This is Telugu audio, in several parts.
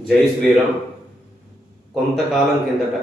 జై శ్రీరామ్. కొంతకాలం కిందట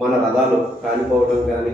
మన రథాలు కాలిపోవటం కానీ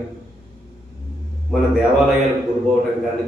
మన దేవాలయాలు గురిపోవటం కానీ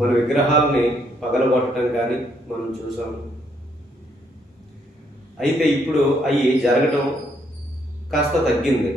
మన విగ్రహాలని పగలగొట్టడం కానీ మనం చూసాము అయితే ఇప్పుడు అవి జరగటం కాస్త తగ్గింది.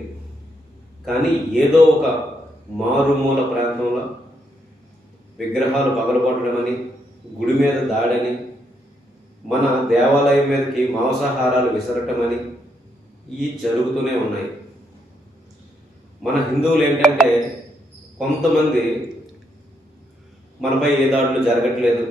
కానీ ఏదో ఒక మారుమూల ప్రాంతంలో విగ్రహాలు పగలగొట్టడం అని గుడి మీద దాడని మన దేవాలయం మీదకి మాంసాహారాలు విసరటం అని ఇవి జరుగుతూనే ఉన్నాయి. మన హిందువులు ఏంటంటే కొంతమంది మనపై ఏ దాడులు జరగట్లేదు.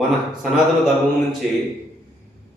మన సనాతన ధర్మం నుంచి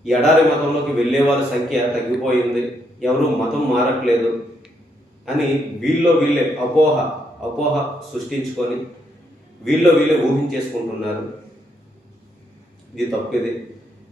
ఎడారి మతంలోకి వెళ్ళే వాళ్ళ సంఖ్య తగ్గిపోయింది. ఎవరు మతం మారట్లేదు అని వీళ్ళో వీళ్ళే అపోహ అపోహ సృష్టించుకొని వీళ్ళో వీళ్ళే ఊహించేసుకుంటున్నారు. ఇది తప్పిది.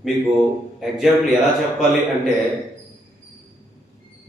మీకు ఎగ్జాంపుల్ ఎలా చెప్పాలి అంటే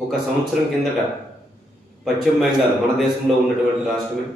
ఒక సంవత్సరం కిందట పశ్చిమ బెంగాల్ మన దేశంలో ఉన్నటువంటి రాష్ట్రమే.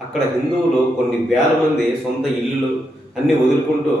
అక్కడ హిందువులు కొన్ని వేల మంది సొంత ఇల్లులు అన్నీ వదులుకుంటూ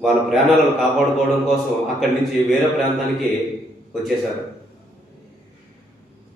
వాళ్ళ ప్రాణాలను కాపాడుకోవడం కోసం అక్కడి నుంచి వేరే ప్రాంతానికి వచ్చేశారు.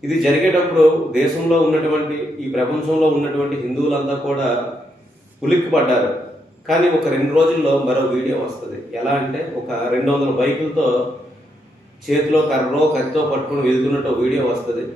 ఇది జరిగేటప్పుడు దేశంలో ఉన్నటువంటి ఈ ప్రపంచంలో ఉన్నటువంటి హిందువులంతా కూడా ఉలిక్కిపడ్డారు. కానీ ఒక రెండు రోజుల్లో మరో వీడియో వస్తుంది. ఎలా అంటే ఒక రెండు వందల బైకులతో చేతిలో కర్రో కత్తితో పట్టుకుని వెళ్తున్నట్టు ఒక వీడియో వస్తుంది.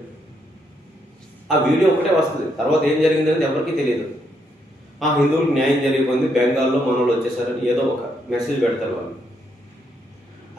ఆ వీడియో ఒకటే వస్తుంది. తర్వాత ఏం జరిగిందనేది ఎవరికీ తెలియదు. ఆ హిందువులకు న్యాయం జరిగిపోయింది. బెంగాల్లో మనోళ్ళు వచ్చేసారని ఏదో ఒక మెసేజ్ పెడతారు వాళ్ళు.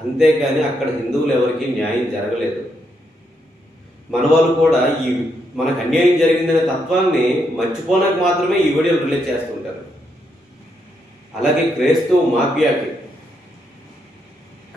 అంతేకాని అక్కడ హిందువులు ఎవరికి న్యాయం జరగలేదు. మన వాళ్ళు కూడా ఈ మనకు అన్యాయం జరిగిందనే తత్వాన్ని మర్చిపోనాక మాత్రమే ఈ వీడియోలు రిలీజ్ చేస్తుంటారు. అలాగే క్రైస్తవ మాఫియాకి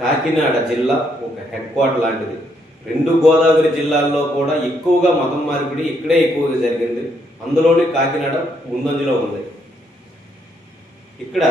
కాకినాడ జిల్లా ఒక హెడ్ క్వార్టర్ లాంటిది. రెండు గోదావరి జిల్లాల్లో కూడా ఎక్కువగా మతం మార్పిడి ఇక్కడే ఎక్కువగా జరిగింది. అందులోనే కాకినాడ ముందంజలో ఉంది. ఇక్కడ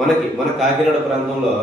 మనకి మన కాకినాడ ప్రాంతంలో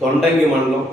తొండంగి మండలం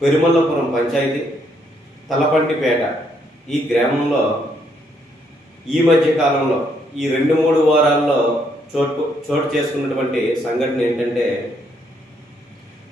పెరుమల్లపురం పంచాయతీ తలపంటిపేట ఈ గ్రామంలో ఈ మధ్య కాలంలో ఈ రెండు మూడు వారాల్లో చోటు చోటు చేసుకున్నటువంటి సంఘటన ఏంటంటే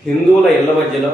హిందువుల ఇళ్ళ మధ్యలో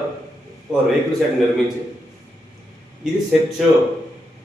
ఓ రేకుల షెడ్ నిర్మించి ఇది చర్చ్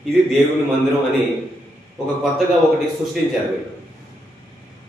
ఇది దేవుని మందిరం అని ఒక కొత్తగా ఒకటి సృష్టించారు వీళ్ళు.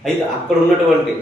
అయితే అక్కడ ఉన్నటువంటి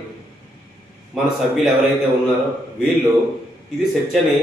మన సభ్యులు ఎవరైతే ఉన్నారో వీళ్ళు ఇది చర్చ్ అని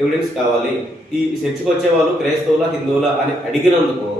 ఎవిడెన్స్ కావాలి. ఈ చర్చ్కి వచ్చేవాళ్ళు క్రైస్తవుల హిందువుల అని అడిగినందుకు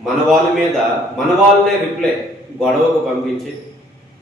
మన వాళ్ళ మీద మన వాళ్ళనే రిప్లై గొడవకు పంపించి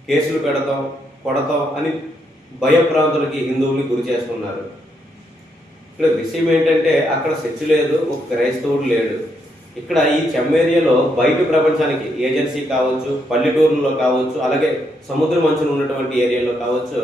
కేసులు పెడతాం కొడతాం అని భయప్రాంతులకి హిందువుల్ని గురి చేస్తున్నారు. ఇక్కడ విషయం ఏంటంటే అక్కడ చర్చ్ లేదు ఒక క్రైస్తవుడు లేడు. ఇక్కడ ఈ చెమ్మేరియాలో బయట ప్రపంచానికి ఏజెన్సీ కావచ్చు పల్లెటూరులో కావచ్చు అలాగే సముద్ర మంచున ఉన్నటువంటి ఏరియాలో కావచ్చు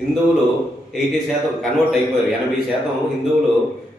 హిందువులు ఎయిటీ శాతం కన్వర్ట్ అయిపోయారు. ఎనభై శాతం హిందువులు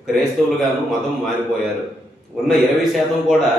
క్రైస్తవులుగాను మతం మారిపోయారు. ఉన్న ఇరవై శాతం కూడా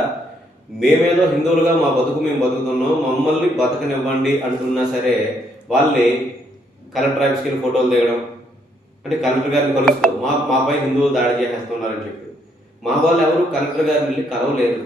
మేమేదో హిందువులుగా మా బతుకు మేము బతుకుతున్నాం మమ్మల్ని బతకనివ్వండి అంటున్నా సరే వాళ్ళని కలెక్టర్ ఆఫీస్కి వెళ్ళి ఫోటోలు దిగడం. అంటే కలెక్టర్ గారిని కలుస్తూ మా మాపై హిందువులు దాడి చేసేస్తున్నారని చెప్పి. మా వాళ్ళు ఎవరు కలెక్టర్ గారిని వెళ్ళి కలవలేరు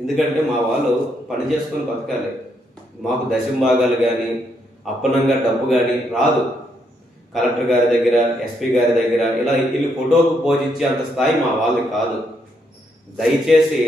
ఎందుకంటే మా వాళ్ళు పని చేసుకొని బతకాలి. మాకు దశంభాగాలు కానీ అప్పనంగా డబ్బు కానీ రాదు. కలెక్టర్ గారి దగ్గర ఎస్పీ గారి దగ్గర ఇలా వీళ్ళు ఫోటోకు పోజించే అంత స్థాయి మా వాళ్ళకి కాదు. దయచేసి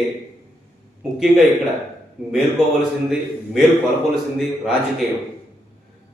ముఖ్యంగా ఇక్కడ మేల్కోవలసింది మేలు కొలపవలసింది రాజకీయం.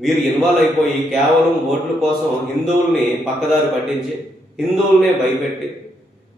మీరు ఇన్వాల్వ్ అయిపోయి కేవలం ఓట్ల కోసం హిందువుల్ని పక్కదారి పట్టించి హిందువుల్నే భయపెట్టి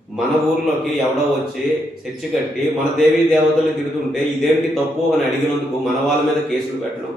మన ఊర్లోకి ఎవడో వచ్చి చర్చి కట్టి మన దేవీ దేవతల్ని తిరుగుతుంటే ఇదేంటి తప్పు అని అడిగినందుకు మన వాళ్ళ మీద కేసులు పెట్టడం.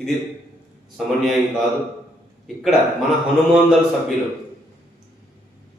ఇది సమన్యాయం కాదు. ఇక్కడ మన హనుమాందల్ సభ్యులు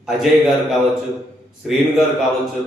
అజయ్ గారు కావచ్చు శ్రీను గారు కావచ్చు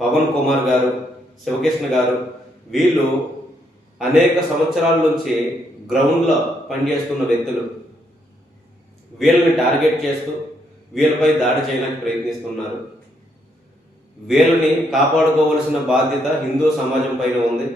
పవన్ కుమార్ గారు శివకృష్ణ గారు వీళ్ళు అనేక సంవత్సరాల నుంచి గ్రౌండ్లో పనిచేస్తున్న వ్యక్తులు. వీళ్ళని టార్గెట్ చేస్తూ వీళ్ళపై దాడి చేయడానికి ప్రయత్నిస్తున్నారు. వీళ్ళని కాపాడుకోవలసిన బాధ్యత హిందూ సమాజం పైన ఉంది.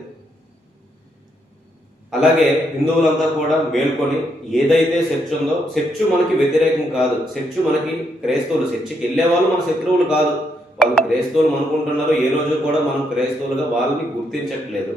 అలాగే హిందువులంతా కూడా మేల్కొని ఏదైతే చర్చ్ ఉందో చర్చ్ మనకి వ్యతిరేకం కాదు. చర్చ్ మనకి క్రైస్తవులు చర్చికి వెళ్ళే వాళ్ళు మన శత్రువులు కాదు. వాళ్ళు క్రైస్తవులు అనుకుంటున్నారో ఏ రోజు కూడా మనం క్రైస్తవులుగా వాళ్ళని గుర్తించట్లేదు.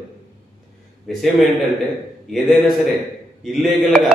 విషయం ఏంటంటే ఏదైనా సరే ఇల్లీగల్గా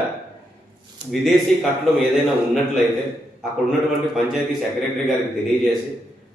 విదేశీ కట్టడం ఏదైనా ఉన్నట్లయితే అక్కడ ఉన్నటువంటి పంచాయతీ సెక్రటరీ గారికి తెలియజేసి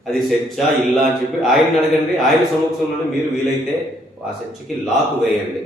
అది చర్చా ఇల్లా అని చెప్పి ఆయన అడగండి ఆయన సమక్షంలోనే మీరు వీలైతే ఆ చర్చికి లాక్ వేయండి.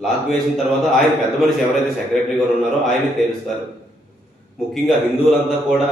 లాక్ వేసిన తర్వాత ఆయన పెద్ద మనిషి ఎవరైతే సెక్రటరీ గారు ఉన్నారో ఆయన తెలుస్తారు. ముఖ్యంగా హిందువులంతా కూడా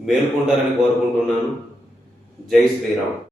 మేల్కొంటారని కోరుకుంటున్నాను. జై శ్రీరామ్.